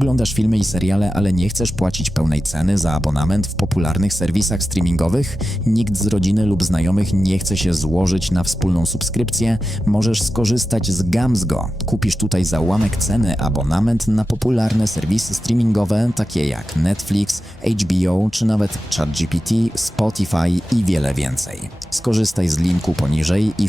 Oglądasz filmy i seriale, ale nie chcesz płacić pełnej ceny za abonament w popularnych serwisach streamingowych? Nikt z rodziny lub znajomych nie chce się złożyć na wspólną subskrypcję? Możesz skorzystać z Gamsgo. Kupisz tutaj za ułamek ceny abonament na popularne serwisy streamingowe takie jak Netflix, HBO czy nawet ChatGPT, Spotify i wiele więcej. Skorzystaj z linku poniżej i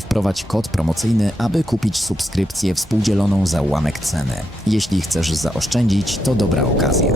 wprowadź kod promocyjny, aby kupić subskrypcję współdzieloną za ułamek ceny. Jeśli chcesz zaoszczędzić, to dobra okazja.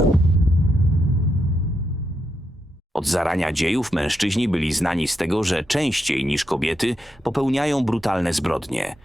Od zarania dziejów mężczyźni byli znani z tego, że częściej niż kobiety popełniają brutalne zbrodnie.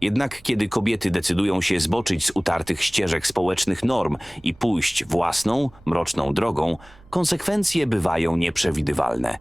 Jednak kiedy kobiety decydują się zboczyć z utartych ścieżek społecznych norm i pójść własną, mroczną drogą, konsekwencje bywają nieprzewidywalne.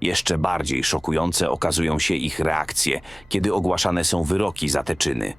Jeszcze bardziej szokujące okazują się ich reakcje, kiedy ogłaszane są wyroki za te czyny.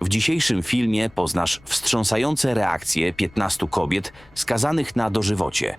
W dzisiejszym filmie poznasz wstrząsające reakcje 15 kobiet skazanych na dożywocie.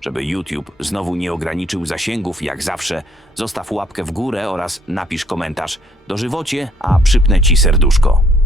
Żeby YouTube znowu nie ograniczył zasięgów, jak zawsze, zostaw łapkę w górę oraz napisz komentarz dożywocie, a przypnę ci serduszko.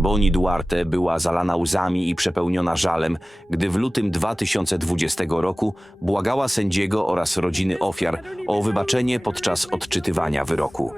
Boni Duarte była zalana łzami i przepełniona żalem, gdy w lutym 2020 roku błagała sędziego oraz rodziny ofiar o wybaczenie podczas odczytywania wyroku.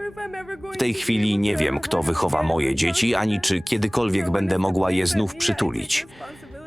W tej chwili nie wiem, kto wychowa moje dzieci, ani czy kiedykolwiek będę mogła je znów przytulić.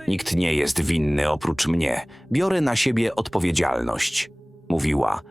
Nikt nie jest winny oprócz mnie. Biorę na siebie odpowiedzialność, mówiła.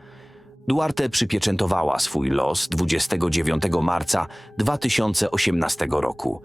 Duarte przypieczętowała swój los 29 marca 2018 roku.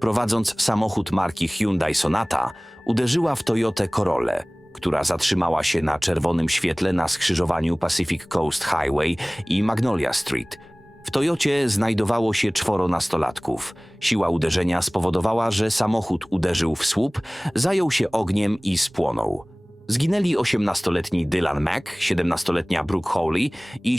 Prowadząc samochód marki Hyundai Sonata, uderzyła w Toyotę Corollę, która zatrzymała się na czerwonym świetle na skrzyżowaniu Pacific Coast Highway i Magnolia Street. W Toyocie znajdowało się czworo nastolatków. Siła uderzenia spowodowała, że samochód uderzył w słup, zajął się ogniem i spłonął. Zginęli 18-letni Dylan Mack, 17-letnia Brooke Hawley i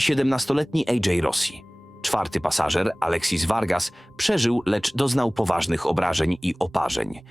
17-letni AJ Rossi. Czwarty pasażer, Alexis Vargas, przeżył, lecz doznał poważnych obrażeń i oparzeń.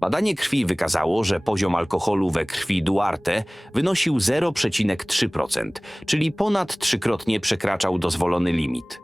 Badanie krwi wykazało, że poziom alkoholu we krwi Duarte wynosił 0,3%, czyli ponad trzykrotnie przekraczał dozwolony limit.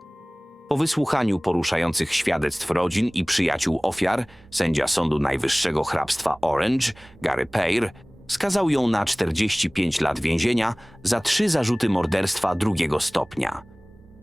Po wysłuchaniu poruszających świadectw rodzin i przyjaciół ofiar, sędzia Sądu Najwyższego Hrabstwa Orange, Gary Payre, skazał ją na 45 lat więzienia za trzy zarzuty morderstwa drugiego stopnia.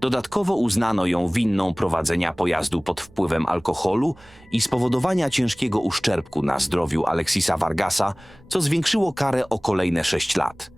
Dodatkowo uznano ją winną prowadzenia pojazdu pod wpływem alkoholu i spowodowania ciężkiego uszczerbku na zdrowiu Alexisa Vargasa, co zwiększyło karę o kolejne 6 lat.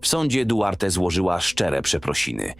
W sądzie Duarte złożyła szczere przeprosiny.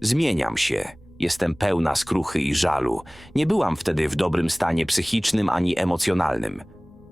Zmieniam się. Jestem pełna skruchy i żalu. Nie byłam wtedy w dobrym stanie psychicznym ani emocjonalnym.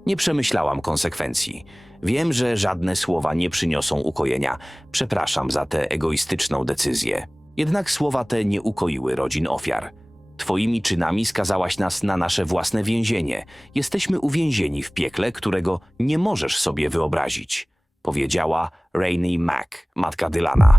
Nie przemyślałam konsekwencji. Wiem, że żadne słowa nie przyniosą ukojenia. Przepraszam za tę egoistyczną decyzję. Jednak słowa te nie ukoiły rodzin ofiar. Twoimi czynami skazałaś nas na nasze własne więzienie. Jesteśmy uwięzieni w piekle, którego nie możesz sobie wyobrazić, powiedziała Rainey Mack, matka Dylana.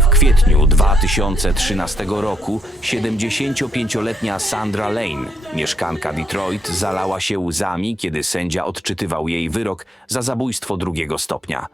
W kwietniu 2013 roku 75-letnia Sandra Lane, mieszkanka Detroit, zalała się łzami, kiedy sędzia odczytywał jej wyrok za zabójstwo drugiego stopnia.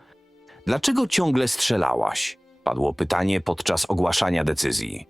Dlaczego ciągle strzelałaś? Padło pytanie podczas ogłaszania decyzji.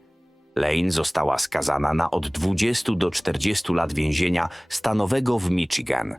Lane została skazana na od 20 do 40 lat więzienia stanowego w Michigan.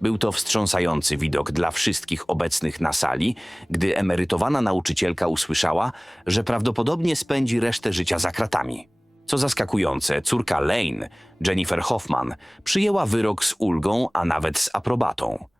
Był to wstrząsający widok dla wszystkich obecnych na sali, gdy emerytowana nauczycielka usłyszała, że prawdopodobnie spędzi resztę życia za kratami. Co zaskakujące, córka Lane, Jennifer Hoffman, przyjęła wyrok z ulgą, a nawet z aprobatą.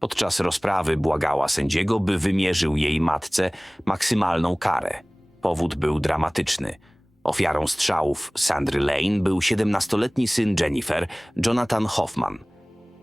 Podczas rozprawy błagała sędziego, by wymierzył jej matce maksymalną karę. Powód był dramatyczny. Ofiarą strzałów Sandry Lane był 17-letni syn Jennifer, Jonathan Hoffman.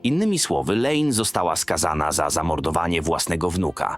Innymi słowy, Lane została skazana za zamordowanie własnego wnuka.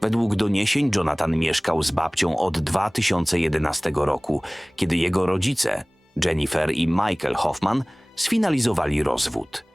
Według doniesień Jonathan mieszkał z babcią od 2011 roku, kiedy jego rodzice, Jennifer i Michael Hoffman, sfinalizowali rozwód.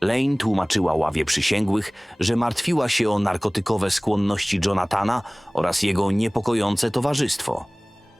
Lane tłumaczyła ławie przysięgłych, że martwiła się o narkotykowe skłonności Jonathana oraz jego niepokojące towarzystwo.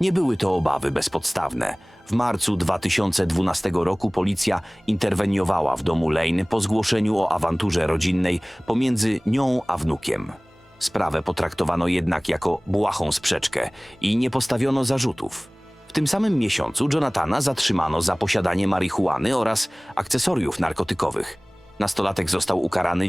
Nie były to obawy bezpodstawne. W marcu 2012 roku policja interweniowała w domu Lane po zgłoszeniu o awanturze rodzinnej pomiędzy nią a wnukiem. Sprawę potraktowano jednak jako błahą sprzeczkę i nie postawiono zarzutów. W tym samym miesiącu Jonathana zatrzymano za posiadanie marihuany oraz akcesoriów narkotykowych. Nastolatek został ukarany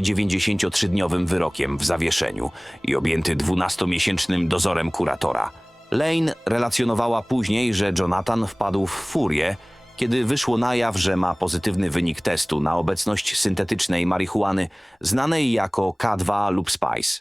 93-dniowym wyrokiem w zawieszeniu i objęty 12-miesięcznym dozorem kuratora. Lane relacjonowała później, że Jonathan wpadł w furię, kiedy wyszło na jaw, że ma pozytywny wynik testu na obecność syntetycznej marihuany znanej jako K2 lub Spice.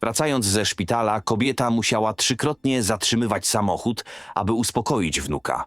Wracając ze szpitala, kobieta musiała trzykrotnie zatrzymywać samochód, aby uspokoić wnuka.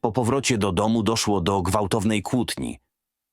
Po powrocie do domu doszło do gwałtownej kłótni.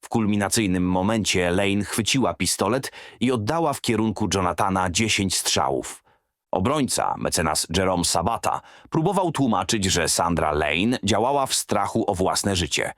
W kulminacyjnym momencie Lane chwyciła pistolet i oddała w kierunku Jonathana 10 strzałów. Obrońca, mecenas Jerome Sabata, próbował tłumaczyć, że Sandra Lane działała w strachu o własne życie.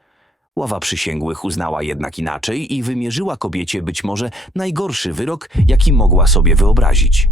Ława przysięgłych uznała jednak inaczej i wymierzyła kobiecie być może najgorszy wyrok, jaki mogła sobie wyobrazić.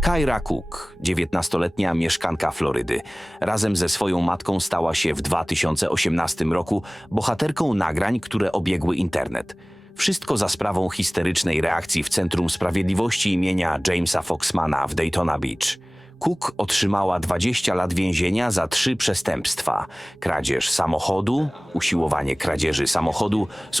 Kyra Cook, 19-letnia mieszkanka Florydy, razem ze swoją matką stała się w 2018 roku bohaterką nagrań, które obiegły internet. Wszystko za sprawą histerycznej reakcji w Centrum Sprawiedliwości imienia Jamesa Foxmana w Daytona Beach. Cook otrzymała 20 lat więzienia za trzy przestępstwa: kradzież samochodu, usiłowanie kradzieży samochodu z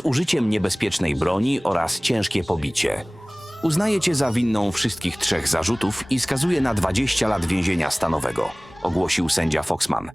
użyciem niebezpiecznej broni oraz ciężkie pobicie. Uznaje cię za winną wszystkich trzech zarzutów i skazuje na 20 lat więzienia stanowego, ogłosił sędzia Foxman.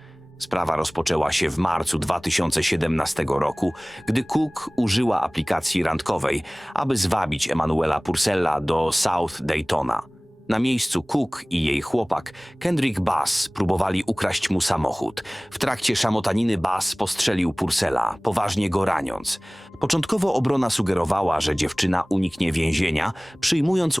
Sprawa rozpoczęła się w marcu 2017 roku, gdy Cook użyła aplikacji randkowej, aby zwabić Emanuela Purcella do South Daytona. Na miejscu Cook i jej chłopak, Kendrick Bass, próbowali ukraść mu samochód. W trakcie szamotaniny Bass postrzelił Purcella, poważnie go raniąc. Początkowo obrona sugerowała, że dziewczyna uniknie więzienia, przyjmując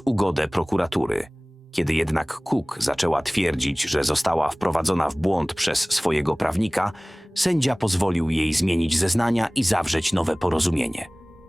ugodę prokuratury. Kiedy jednak Cook zaczęła twierdzić, że została wprowadzona w błąd przez swojego prawnika, sędzia pozwolił jej zmienić zeznania i zawrzeć nowe porozumienie.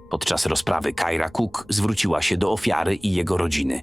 Podczas rozprawy Kyra Cook zwróciła się do ofiary i jego rodziny.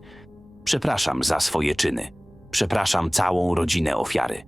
Przepraszam za swoje czyny. Przepraszam całą rodzinę ofiary.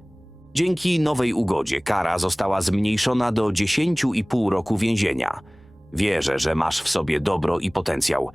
Dzięki nowej ugodzie kara została zmniejszona do 10,5 roku więzienia. Wierzę, że masz w sobie dobro i potencjał.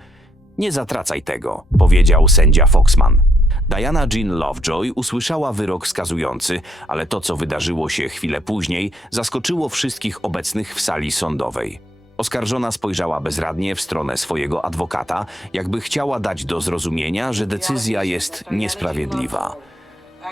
Nie zatracaj tego, powiedział sędzia Foxman. Diana Jean Lovejoy usłyszała wyrok skazujący, ale to, co wydarzyło się chwilę później, zaskoczyło wszystkich obecnych w sali sądowej. Oskarżona spojrzała bezradnie w stronę swojego adwokata, jakby chciała dać do zrozumienia, że decyzja jest niesprawiedliwa.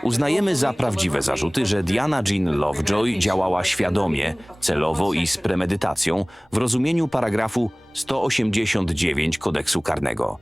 Uznajemy za prawdziwe zarzuty, że Diana Jean Lovejoy działała świadomie, celowo i z premedytacją w rozumieniu paragrafu 189 kodeksu karnego.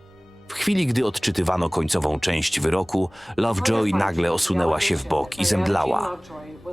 W chwili, gdy odczytywano końcową część wyroku, Lovejoy nagle osunęła się w bok i zemdlała.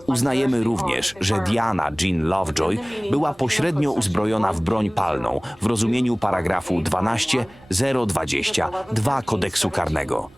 Uznajemy również, że Diana Jean Lovejoy była pośrednio uzbrojona w broń palną w rozumieniu paragrafu 12.020.2 kodeksu karnego.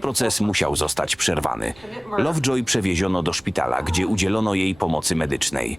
Proces musiał zostać przerwany. Lovejoy przewieziono do szpitala, gdzie udzielono jej pomocy medycznej.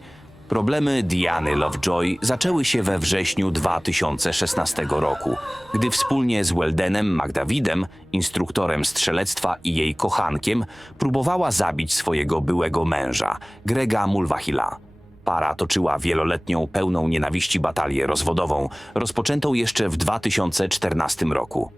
Problemy Diany Lovejoy zaczęły się we wrześniu 2016 roku, gdy wspólnie z Weldenem McDavidem, instruktorem strzelectwa i jej kochankiem, próbowała zabić swojego byłego męża, Grega Mulvahilla. Para toczyła wieloletnią, pełną nienawiści batalię rozwodową, rozpoczętą jeszcze w 2014 roku.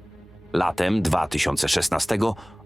Latem 2016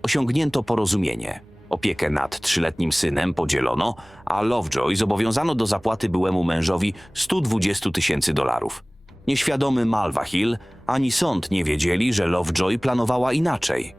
osiągnięto porozumienie. Opiekę nad trzyletnim synem podzielono, a Lovejoy zobowiązano do zapłaty byłemu mężowi 120 tysięcy dolarów. Nieświadomy Malva Hill ani sąd nie wiedzieli, że Lovejoy planowała inaczej.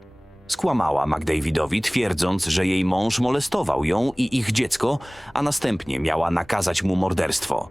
Skłamała McDavidowi, twierdząc, że jej mąż molestował ją i ich dziecko, a następnie miała nakazać mu morderstwo.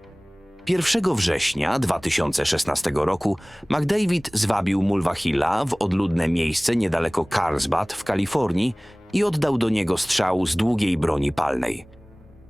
1 września 2016 roku McDavid zwabił Mulvahilla w odludne miejsce niedaleko Carlsbad w Kalifornii i oddał do niego strzał z długiej broni palnej.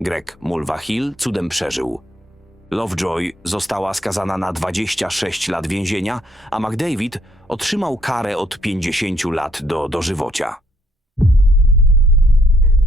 Greg Mulvahill cudem przeżył. Lovejoy została skazana na 26 lat więzienia, a McDavid otrzymał karę od 50 lat do dożywocia.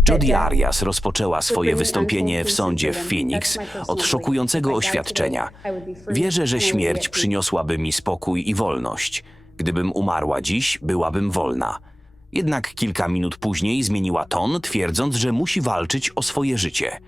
Jodi Arias rozpoczęła swoje wystąpienie w sądzie w Phoenix od szokującego oświadczenia. Wierzę, że śmierć przyniosłaby mi spokój i wolność. Gdybym umarła dziś, byłabym wolna. Jednak kilka minut później zmieniła ton, twierdząc, że musi walczyć o swoje życie.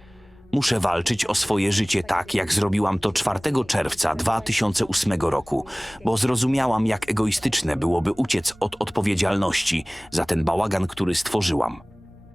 Muszę walczyć o swoje życie tak, jak zrobiłam to 4 czerwca 2008 roku, bo zrozumiałam, jak egoistyczne byłoby uciec od odpowiedzialności za ten bałagan, który stworzyłam.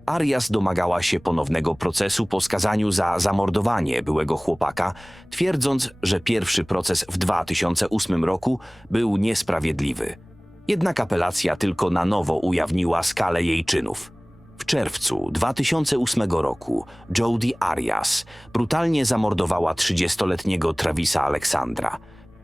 Arias domagała się ponownego procesu po skazaniu za zamordowanie byłego chłopaka, twierdząc, że pierwszy proces w 2008 roku był niesprawiedliwy. Jednak apelacja tylko na nowo ujawniła skalę jej czynów. W czerwcu 2008 roku Jodi Arias brutalnie zamordowała 30-letniego Travisa Aleksandra.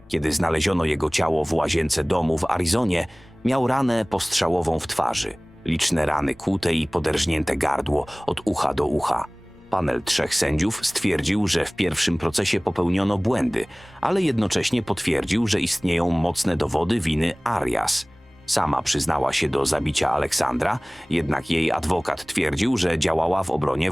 Kiedy znaleziono jego ciało w łazience domu w Arizonie, miał ranę postrzałową w twarzy, liczne rany kłute i poderżnięte gardło od ucha do ucha. Panel trzech sędziów stwierdził, że w pierwszym procesie popełniono błędy, ale jednocześnie potwierdził, że istnieją mocne dowody winy Arias. Sama przyznała się do zabicia Aleksandra, jednak jej adwokat twierdził, że działała w obronie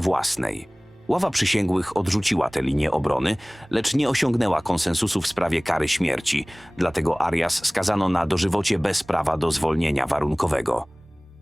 własnej. Ława przysięgłych odrzuciła tę linię obrony, lecz nie osiągnęła konsensusu w sprawie kary śmierci, dlatego Arias skazano na dożywocie bez prawa do zwolnienia warunkowego.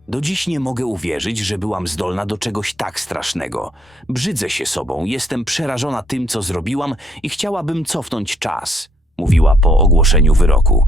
Do dziś nie mogę uwierzyć, że byłam zdolna do czegoś tak strasznego. Brzydzę się sobą, jestem przerażona tym, co zrobiłam i chciałabym cofnąć czas, mówiła po ogłoszeniu wyroku.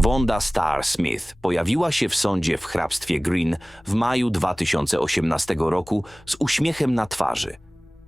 Wanda Starr Smith pojawiła się w sądzie w hrabstwie Green w maju 2018 roku z uśmiechem na twarzy.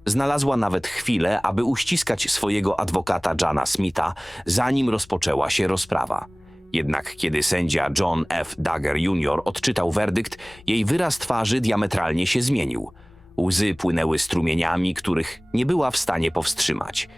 Znalazła nawet chwilę, aby uściskać swojego adwokata Jana Smitha, zanim rozpoczęła się rozprawa. Jednak kiedy sędzia John F. Dagger Jr. odczytał werdykt, jej wyraz twarzy diametralnie się zmienił. Łzy płynęły strumieniami, których nie była w stanie powstrzymać.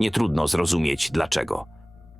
Nie trudno zrozumieć dlaczego.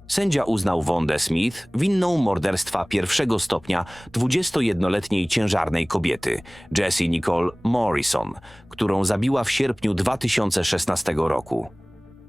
Sędzia uznał Wondę Smith winną morderstwa pierwszego stopnia 21-letniej ciężarnej kobiety, Jessie Nicole Morrison, którą zabiła w sierpniu 2016 roku.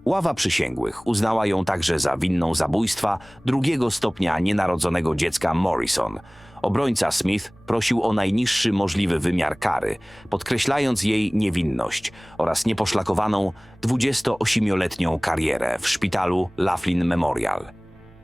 Ława przysięgłych uznała ją także za winną zabójstwa drugiego stopnia nienarodzonego dziecka Morrison. Obrońca Smith prosił o najniższy możliwy wymiar kary, podkreślając jej niewinność oraz nieposzlakowaną 28-letnią karierę w szpitalu Laughlin Memorial.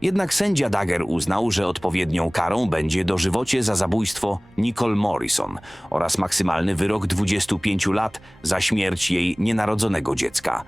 Jednak sędzia Dagger uznał, że odpowiednią karą będzie dożywocie za zabójstwo Nicole Morrison oraz maksymalny wyrok 25 lat za śmierć jej nienarodzonego dziecka.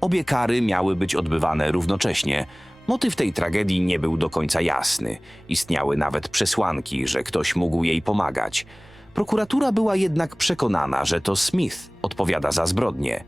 Obie kary miały być odbywane równocześnie. Motyw tej tragedii nie był do końca jasny. Istniały nawet przesłanki, że ktoś mógł jej pomagać. Prokuratura była jednak przekonana, że to Smith odpowiada za zbrodnię.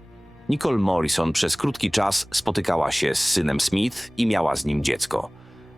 Nicole Morrison przez krótki czas spotykała się z synem Smith i miała z nim dziecko.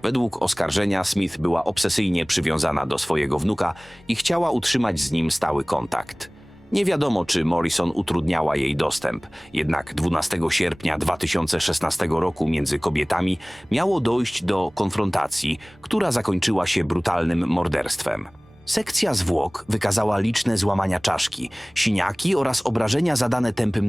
Według oskarżenia Smith była obsesyjnie przywiązana do swojego wnuka i chciała utrzymać z nim stały kontakt. Nie wiadomo, czy Morrison utrudniała jej dostęp, jednak 12 sierpnia 2016 roku między kobietami miało dojść do konfrontacji, która zakończyła się brutalnym morderstwem. Sekcja zwłok wykazała liczne złamania czaszki, siniaki oraz obrażenia zadane tępym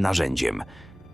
narzędziem.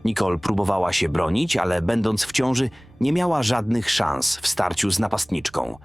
Nicole próbowała się bronić, ale będąc w ciąży nie miała żadnych szans w starciu z napastniczką.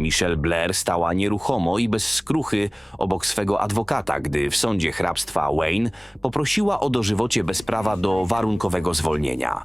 Michelle Blair stała nieruchomo i bez skruchy obok swego adwokata, gdy w sądzie hrabstwa Wayne poprosiła o dożywocie bez prawa do warunkowego zwolnienia.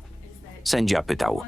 Sędzia pytał: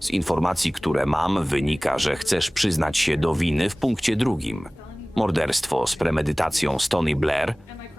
Z informacji, które mam, wynika, że chcesz przyznać się do winy w punkcie drugim morderstwo z premedytacją Stony Blair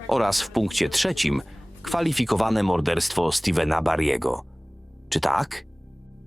oraz w punkcie trzecim kwalifikowane morderstwo Stevena Barriego. Czy tak?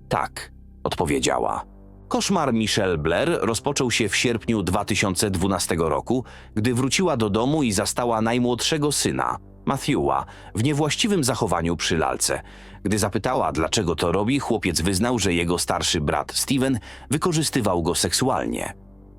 Tak, odpowiedziała. Koszmar Michelle Blair rozpoczął się w sierpniu 2012 roku, gdy wróciła do domu i zastała najmłodszego syna, Matthewa, w niewłaściwym zachowaniu przy lalce. Gdy zapytała, dlaczego to robi, chłopiec wyznał, że jego starszy brat Steven wykorzystywał go seksualnie.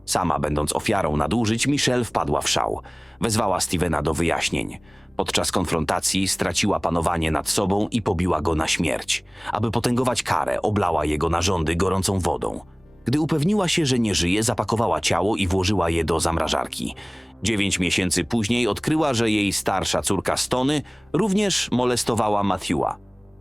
Sama będąc ofiarą nadużyć, Michelle wpadła w szał. Wezwała Stevena do wyjaśnień. Podczas konfrontacji straciła panowanie nad sobą i pobiła go na śmierć. Aby potęgować karę, oblała jego narządy gorącą wodą. Gdy upewniła się, że nie żyje, zapakowała ciało i włożyła je do zamrażarki. Dziewięć miesięcy później odkryła, że jej starsza córka Stony również molestowała Matthewa.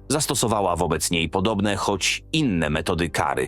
Zastosowała wobec niej podobne, choć inne metody kary.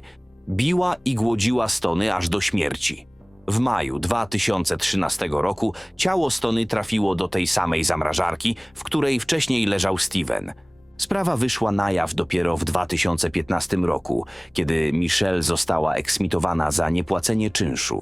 Biła i głodziła Stony aż do śmierci. W maju 2013 roku ciało Stony trafiło do tej samej zamrażarki, w której wcześniej leżał Steven. Sprawa wyszła na jaw dopiero w 2015 roku, kiedy Michelle została eksmitowana za niepłacenie czynszu.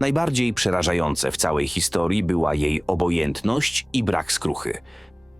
Najbardziej przerażające w całej historii była jej obojętność i brak skruchy.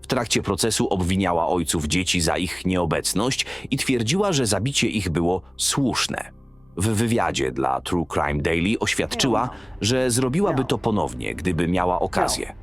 W trakcie procesu obwiniała ojców dzieci za ich nieobecność i twierdziła, że zabicie ich było słuszne. W wywiadzie dla True Crime Daily oświadczyła, że zrobiłaby to ponownie, gdyby miała okazję.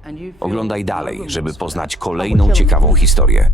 Oglądaj dalej, żeby poznać kolejną ciekawą historię.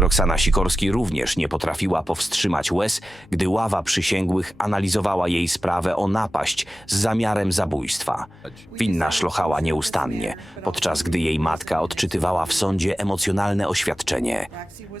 Roxana Sikorski również nie potrafiła powstrzymać łez, gdy ława przysięgłych analizowała jej sprawę o napaść z zamiarem zabójstwa. Winna szlochała nieustannie, podczas gdy jej matka odczytywała w sądzie emocjonalne oświadczenie.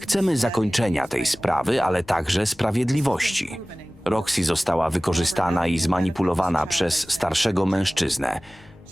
Chcemy zakończenia tej sprawy, ale także sprawiedliwości. Roxy została wykorzystana i zmanipulowana przez starszego mężczyznę.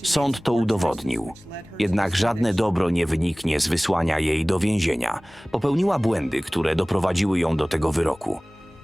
Sąd to udowodnił. Jednak żadne dobro nie wyniknie z wysłania jej do więzienia. Popełniła błędy, które doprowadziły ją do tego wyroku.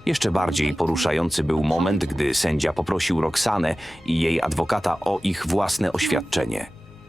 Jeszcze bardziej poruszający był moment, gdy sędzia poprosił Roxanę i jej adwokata o ich własne oświadczenie.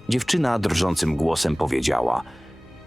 Dziewczyna drżącym głosem powiedziała: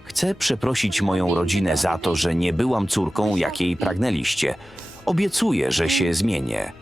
Chcę przeprosić moją rodzinę za to, że nie byłam córką, jakiej pragnęliście. Obiecuję, że się zmienię.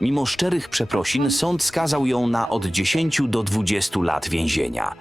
Mimo szczerych przeprosin, sąd skazał ją na od 10 do 20 lat więzienia.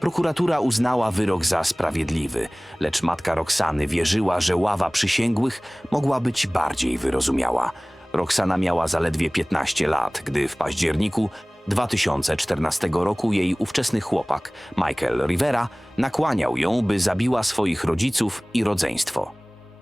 Prokuratura uznała wyrok za sprawiedliwy, lecz matka Roxany wierzyła, że ława przysięgłych mogła być bardziej wyrozumiała. Roxana miała zaledwie 15 lat, gdy w październiku 2014 roku jej ówczesny chłopak, Michael Rivera, nakłaniał ją, by zabiła swoich rodziców i rodzeństwo.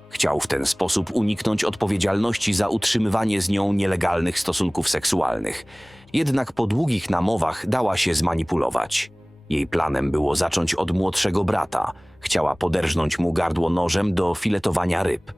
Chciał w ten sposób uniknąć odpowiedzialności za utrzymywanie z nią nielegalnych stosunków seksualnych. Jednak po długich namowach dała się zmanipulować. Jej planem było zacząć od młodszego brata. Chciała poderżnąć mu gardło nożem do filetowania ryb.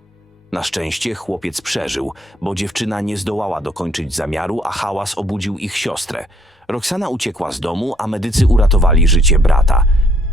Na szczęście chłopiec przeżył, bo dziewczyna nie zdołała dokończyć zamiaru, a hałas obudził ich siostrę. Roxana uciekła z domu, a medycy uratowali życie brata.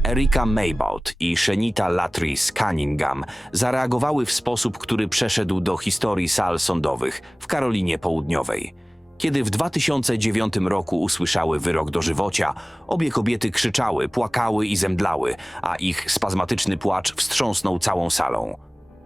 Erika Maybaut i Shenita Latris Cunningham zareagowały w sposób, który przeszedł do historii sal sądowych w Karolinie Południowej. Kiedy w 2009 roku usłyszały wyrok dożywocia, obie kobiety krzyczały, płakały i zemdlały, a ich spazmatyczny płacz wstrząsnął całą salą.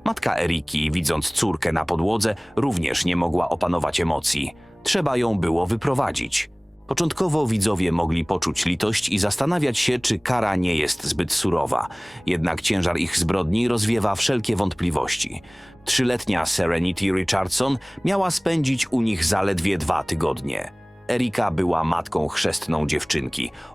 Matka Eriki, widząc córkę na podłodze, również nie mogła opanować emocji. Trzeba ją było wyprowadzić. Początkowo widzowie mogli poczuć litość i zastanawiać się, czy kara nie jest zbyt surowa. Jednak ciężar ich zbrodni rozwiewa wszelkie wątpliwości. Trzyletnia Serenity Richardson miała spędzić u nich zaledwie dwa tygodnie. Erika była matką chrzestną dziewczynki,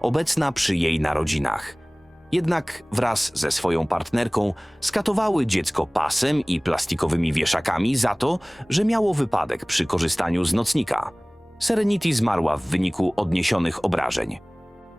obecna przy jej narodzinach. Jednak wraz ze swoją partnerką skatowały dziecko pasem i plastikowymi wieszakami za to, że miało wypadek przy korzystaniu z nocnika. Serenity zmarła w wyniku odniesionych obrażeń.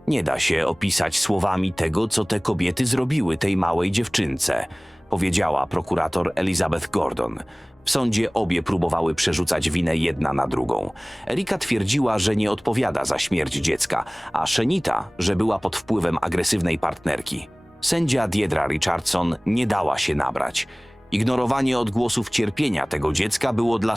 Nie da się opisać słowami tego, co te kobiety zrobiły tej małej dziewczynce, powiedziała prokurator Elizabeth Gordon. W sądzie obie próbowały przerzucać winę jedna na drugą. Erika twierdziła, że nie odpowiada za śmierć dziecka, a Shenita, że była pod wpływem agresywnej partnerki. Sędzia Diedra Richardson nie dała się nabrać. Ignorowanie odgłosów cierpienia tego dziecka było dla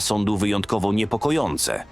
sądu wyjątkowo niepokojące.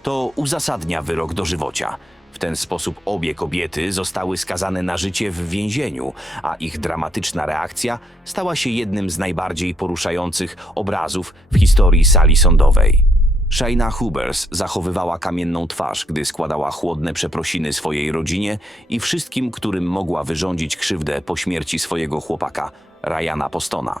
To uzasadnia wyrok dożywocia. W ten sposób obie kobiety zostały skazane na życie w więzieniu, a ich dramatyczna reakcja stała się jednym z najbardziej poruszających obrazów w historii sali sądowej. Shaina Hubers zachowywała kamienną twarz, gdy składała chłodne przeprosiny swojej rodzinie i wszystkim, którym mogła wyrządzić krzywdę po śmierci swojego chłopaka, Ryana Postona.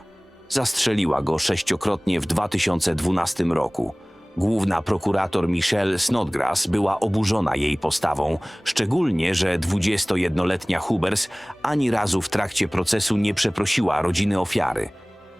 Zastrzeliła go sześciokrotnie w 2012 roku. Główna prokurator Michelle Snodgrass była oburzona jej postawą, szczególnie, że 21-letnia Hubers ani razu w trakcie procesu nie przeprosiła rodziny ofiary.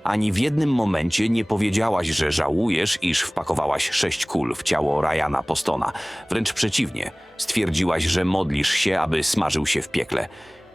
Ani w jednym momencie nie powiedziałaś, że żałujesz, iż wpakowałaś sześć kul w ciało Ryana Postona. Wręcz przeciwnie, stwierdziłaś, że modlisz się, aby smażył się w piekle.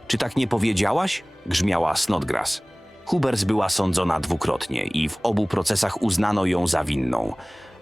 Czy tak nie powiedziałaś? grzmiała Snodgrass. Hubers była sądzona dwukrotnie i w obu procesach uznano ją za winną.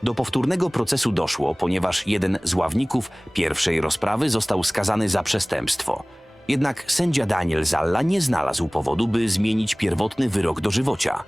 Do powtórnego procesu doszło, ponieważ jeden z ławników pierwszej rozprawy został skazany za przestępstwo. Jednak sędzia Daniel Zalla nie znalazł powodu, by zmienić pierwotny wyrok dożywocia.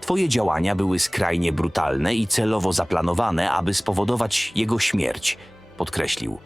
Twoje działania były skrajnie brutalne i celowo zaplanowane, aby spowodować jego śmierć, podkreślił.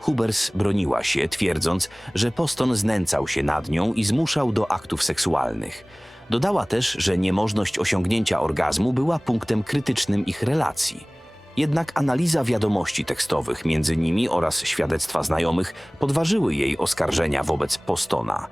Hubers broniła się, twierdząc, że Poston znęcał się nad nią i zmuszał do aktów seksualnych. Dodała też, że niemożność osiągnięcia orgazmu była punktem krytycznym ich relacji. Jednak analiza wiadomości tekstowych między nimi oraz świadectwa znajomych podważyły jej oskarżenia wobec Postona.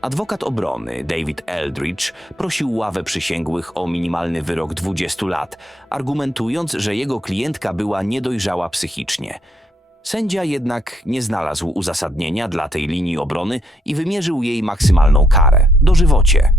Adwokat obrony David Eldridge prosił ławę przysięgłych o minimalny wyrok 20 lat, argumentując, że jego klientka była niedojrzała psychicznie. Sędzia jednak nie znalazł uzasadnienia dla tej linii obrony i wymierzył jej maksymalną karę dożywocie.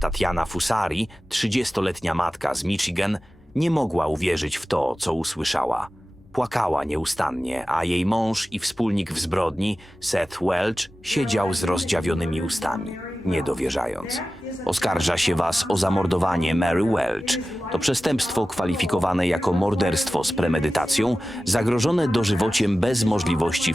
Tatiana Fusari, 30-letnia matka z Michigan, nie mogła uwierzyć w to, co usłyszała. Płakała nieustannie, a jej mąż i wspólnik w zbrodni, Seth Welch, siedział z rozdziawionymi ustami, nie dowierzając. Oskarża się was o zamordowanie Mary Welch. To przestępstwo kwalifikowane jako morderstwo z premedytacją, zagrożone dożywociem bez możliwości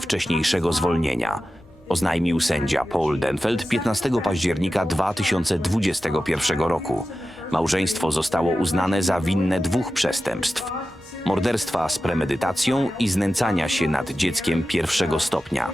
wcześniejszego zwolnienia oznajmił sędzia Paul Denfeld 15 października 2021 roku. Małżeństwo zostało uznane za winne dwóch przestępstw: morderstwa z premedytacją i znęcania się nad dzieckiem pierwszego stopnia.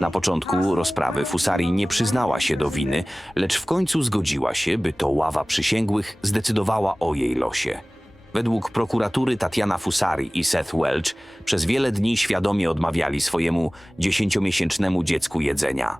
Na początku rozprawy Fusari nie przyznała się do winy, lecz w końcu zgodziła się, by to ława przysięgłych zdecydowała o jej losie. Według prokuratury Tatiana Fusari i Seth Welch przez wiele dni świadomie odmawiali swojemu dziesięciomiesięcznemu dziecku jedzenia.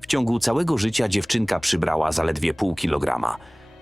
W ciągu całego życia dziewczynka przybrała zaledwie pół kilograma.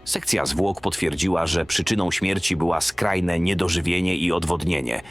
Sekcja zwłok potwierdziła, że przyczyną śmierci była skrajne niedożywienie i odwodnienie.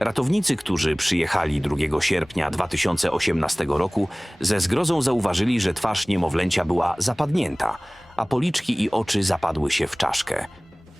Ratownicy, którzy przyjechali 2 sierpnia 2018 roku, ze zgrozą zauważyli, że twarz niemowlęcia była zapadnięta, a policzki i oczy zapadły się w czaszkę.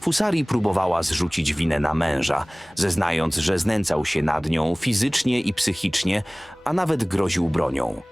Fusari próbowała zrzucić winę na męża, zeznając, że znęcał się nad nią fizycznie i psychicznie, a nawet groził bronią.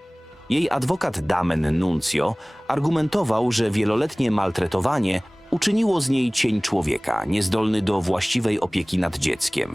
Jej adwokat Damen Nuncio argumentował, że wieloletnie maltretowanie uczyniło z niej cień człowieka, niezdolny do właściwej opieki nad dzieckiem.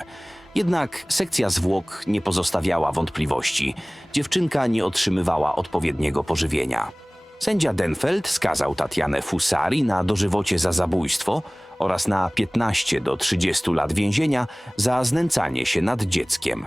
Jednak sekcja zwłok nie pozostawiała wątpliwości. Dziewczynka nie otrzymywała odpowiedniego pożywienia. Sędzia Denfeld skazał Tatianę Fusari na dożywocie za zabójstwo oraz na 15 do 30 lat więzienia za znęcanie się nad dzieckiem.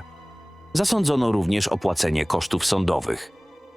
Zasądzono również opłacenie kosztów sądowych.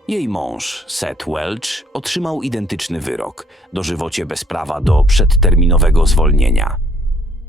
Jej mąż, Seth Welch, otrzymał identyczny wyrok dożywocie bez prawa do przedterminowego zwolnienia.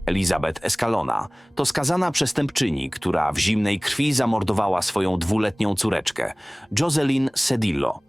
Elizabeth Escalona to skazana przestępczyni, która w zimnej krwi zamordowała swoją dwuletnią córeczkę, Jocelyn Sedillo.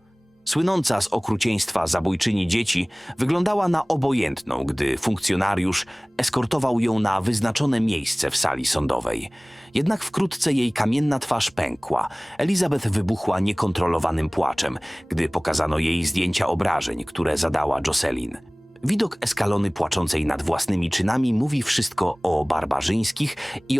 Słynąca z okrucieństwa zabójczyni dzieci wyglądała na obojętną, gdy funkcjonariusz eskortował ją na wyznaczone miejsce w sali sądowej. Jednak wkrótce jej kamienna twarz pękła. Elizabeth wybuchła niekontrolowanym płaczem, gdy pokazano jej zdjęcia obrażeń, które zadała Jocelyn. Widok eskalony płaczącej nad własnymi czynami mówi wszystko o barbarzyńskich i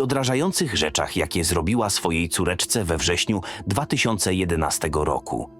odrażających rzeczach, jakie zrobiła swojej córeczce we wrześniu 2011 roku.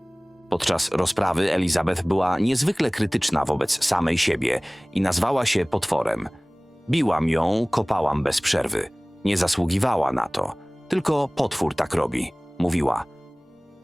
Podczas rozprawy Elizabeth była niezwykle krytyczna wobec samej siebie i nazwała się potworem. Biłam ją, kopałam bez przerwy. Nie zasługiwała na to. Tylko potwór tak robi, mówiła.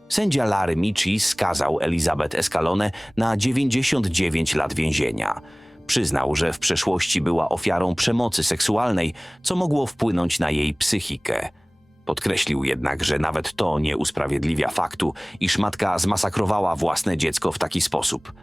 Sędzia Larry Michi skazał Elizabeth Escalone na 99 lat więzienia. Przyznał, że w przeszłości była ofiarą przemocy seksualnej, co mogło wpłynąć na jej psychikę. Podkreślił jednak, że nawet to nie usprawiedliwia faktu, iż matka zmasakrowała własne dziecko w taki sposób.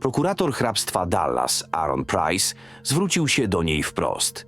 Prokurator hrabstwa Dallas, Aaron Price, zwrócił się do niej wprost.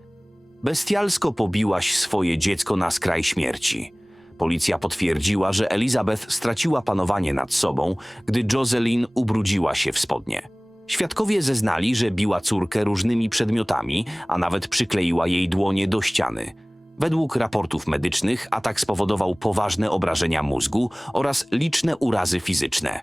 Bestialsko pobiłaś swoje dziecko na skraj śmierci. Policja potwierdziła, że Elizabeth straciła panowanie nad sobą, gdy Jocelyn ubrudziła się w spodnie. Świadkowie zeznali, że biła córkę różnymi przedmiotami, a nawet przykleiła jej dłonie do ściany. Według raportów medycznych atak spowodował poważne obrażenia mózgu oraz liczne urazy fizyczne.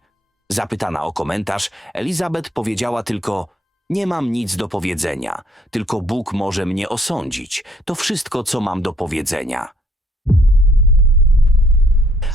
Zapytana o komentarz, Elizabeth powiedziała tylko: Nie mam nic do powiedzenia, tylko Bóg może mnie osądzić. To wszystko, co mam do powiedzenia.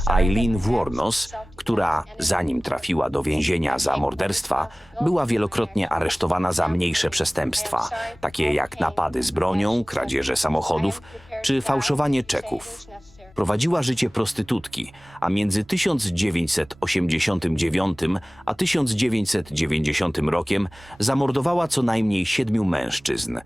Eileen Wuornos, która zanim trafiła do więzienia za morderstwa, była wielokrotnie aresztowana za mniejsze przestępstwa, takie jak napady z bronią, kradzieże samochodów czy fałszowanie czeków. Prowadziła życie prostytutki, a między 1989 a 1990 rokiem zamordowała co najmniej siedmiu mężczyzn,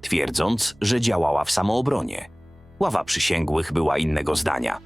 twierdząc, że działała w samoobronie. Ława przysięgłych była innego zdania.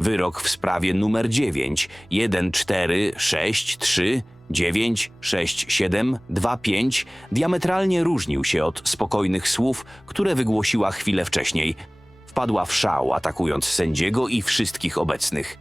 Wyrok w sprawie numer 9 1463 96725 diametralnie różnił się od spokojnych słów, które wygłosiła chwilę wcześniej. Wpadła w szał, atakując sędziego i wszystkich obecnych.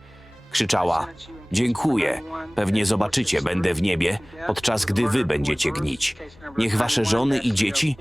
Krzyczała: Dziękuję. Pewnie zobaczycie, będę w niebie, podczas gdy wy będziecie gnić. Niech wasze żony i dzieci...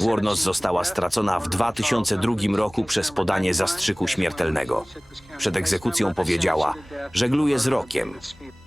Warnos została stracona w 2002 roku przez podanie zastrzyku śmiertelnego. Przed egzekucją powiedziała: Żegluję z rokiem.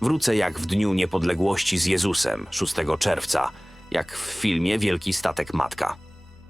Wrócę jak w dniu niepodległości z Jezusem, 6 czerwca, jak w filmie Wielki Statek Matka.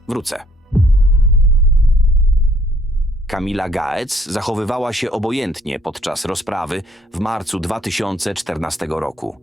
Wrócę. Kamila Gaec zachowywała się obojętnie podczas rozprawy w marcu 2014 roku.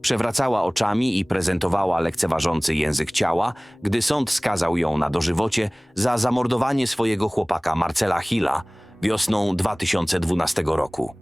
Przewracała oczami i prezentowała lekceważący język ciała, gdy sąd skazał ją na dożywocie za zamordowanie swojego chłopaka Marcela Hilla wiosną 2012 roku.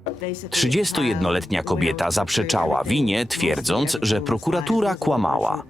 31-letnia kobieta zaprzeczała winie, twierdząc, że prokuratura kłamała.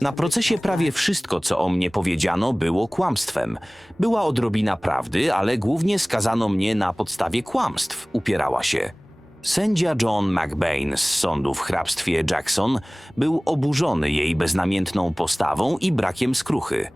Na procesie prawie wszystko, co o mnie powiedziano, było kłamstwem. Była odrobina prawdy, ale głównie skazano mnie na podstawie kłamstw, upierała się. Sędzia John McBain z sądu w hrabstwie Jackson był oburzony jej beznamiętną postawą i brakiem skruchy.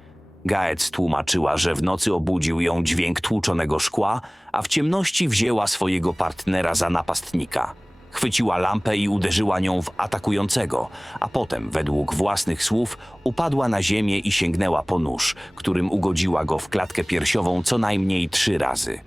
Gaec tłumaczyła, że w nocy obudził ją dźwięk tłuczonego szkła, a w ciemności wzięła swojego partnera za napastnika. Chwyciła lampę i uderzyła nią w atakującego, a potem, według własnych słów, upadła na ziemię i sięgnęła po nóż, którym ugodziła go w klatkę piersiową co najmniej trzy razy.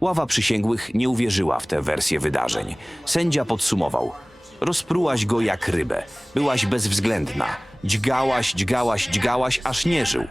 Ława przysięgłych nie uwierzyła w tę wersję wydarzeń. Sędzia podsumował. Rozprułaś go jak rybę. Byłaś bezwzględna. Dźgałaś, dźgałaś, dźgałaś, aż nie żył.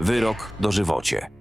Wyrok dożywocie.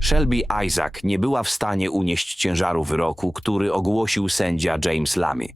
Shelby Isaac nie była w stanie unieść ciężaru wyroku, który ogłosił sędzia James Lamy.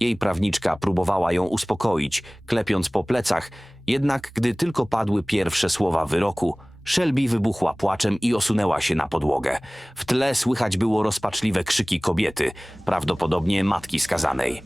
Jej prawniczka próbowała ją uspokoić, klepiąc po plecach, jednak gdy tylko padły pierwsze słowa wyroku, Shelby wybuchła płaczem i osunęła się na podłogę. W tle słychać było rozpaczliwe krzyki kobiety, prawdopodobnie matki skazanej.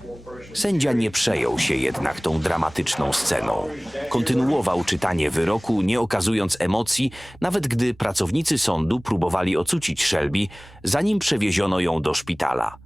Sędzia nie przejął się jednak tą dramatyczną sceną. Kontynuował czytanie wyroku, nie okazując emocji, nawet gdy pracownicy sądu próbowali ocucić Shelby, zanim przewieziono ją do szpitala.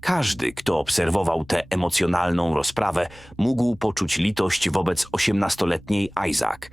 Każdy, kto obserwował tę emocjonalną rozprawę, mógł poczuć litość wobec osiemnastoletniej Isaac.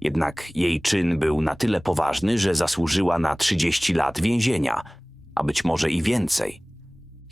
Jednak jej czyn był na tyle poważny, że zasłużyła na 30 lat więzienia, a być może i więcej.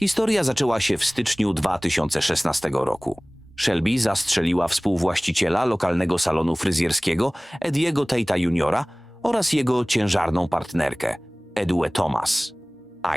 Historia zaczęła się w styczniu 2016 roku. Shelby zastrzeliła współwłaściciela lokalnego salonu fryzjerskiego Ediego Tate'a Jr. oraz jego ciężarną partnerkę, Edue Thomas.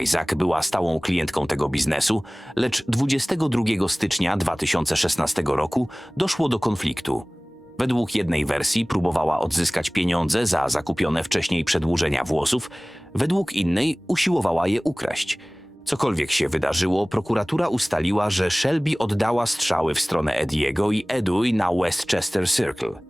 Isaac była stałą klientką tego biznesu, lecz 22 stycznia 2016 roku doszło do konfliktu. Według jednej wersji próbowała odzyskać pieniądze za zakupione wcześniej przedłużenia włosów, według innej usiłowała je ukraść. Cokolwiek się wydarzyło, prokuratura ustaliła, że Shelby oddała strzały w stronę Ediego i Edui na Westchester Circle.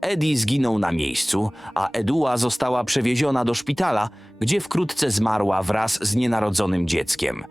Eddie zginął na miejscu, a Edua została przewieziona do szpitala, gdzie wkrótce zmarła wraz z nienarodzonym dzieckiem.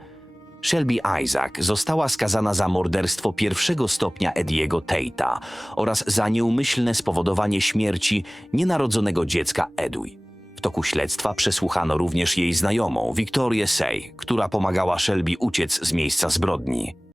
Shelby Isaac została skazana za morderstwo pierwszego stopnia Ediego Tate'a oraz za nieumyślne spowodowanie śmierci nienarodzonego dziecka Edui. W toku śledztwa przesłuchano również jej znajomą, Victorię Say, która pomagała Shelby uciec z miejsca zbrodni.